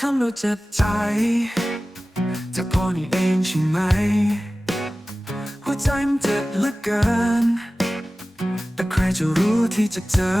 ทำเจ็บใจจะพอนี่เองใช่ไหม หัวใจมันเจ็บเหลือเกิน แต่ใครจะรู้ที่จะเจอ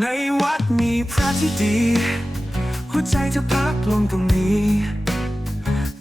ในวัดมีพระที่ดี หัวใจจะพักลงตรงนี้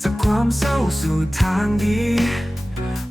จากความเศร้าสู่ทางดี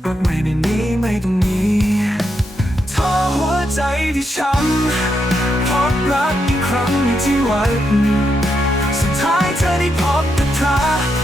รักไม่ในนี้ไม่ตรงนี้ท้อหัวใจที่ช้ำพบรักอีกครั้งในที่วัด เธอได้พบกับเธอ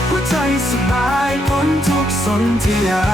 หัวใจสบายพ้นทุกสนธิยา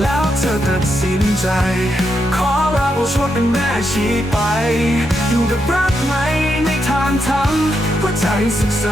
แล้วเธอตัดสินใจ ขอรับโอชดเป็นแม่ชีไป อยู่กับรักไหมในทางทำหัวใจสุขส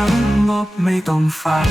งบไม่ต้องฝัน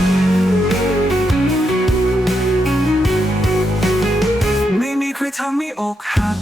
ไม่มีใครทำให้อกหัก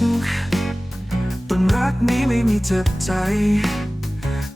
ต้นรักนี้ไม่มีเจ็บใจ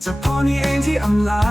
จะพอนี้เองที่อำลา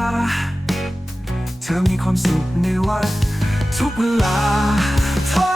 เธอมีความสุขในวัดทุกเวลาโอ้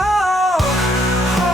โอ้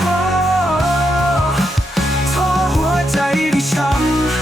โอ้โทษหัวใจที่ช้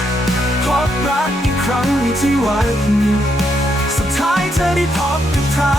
ำพบรักอีกครั้งในที่วัดสุดท้ายเธอได้พบกับพระ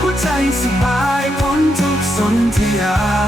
หัวใจสบายพ้นทุกสนธยา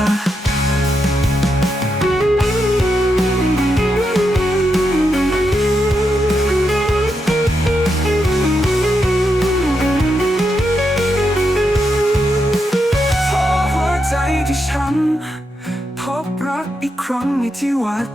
ครั้งในที่วัด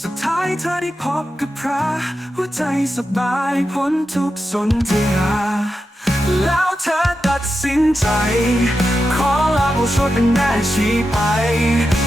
สุดท้ายเธอได้พบกับพระ หัวใจสบายพ้นทุกสนธยาแล้วเธอตัดสินใจ ขอลาโอชดเป็นแม่ชีไป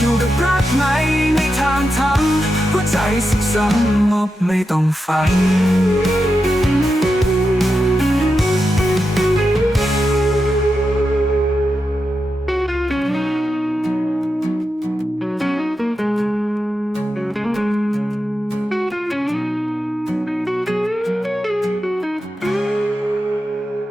อยู่กับรักไหมในทางธรรมหัวใจสุขสงบไม่ต้องฝัน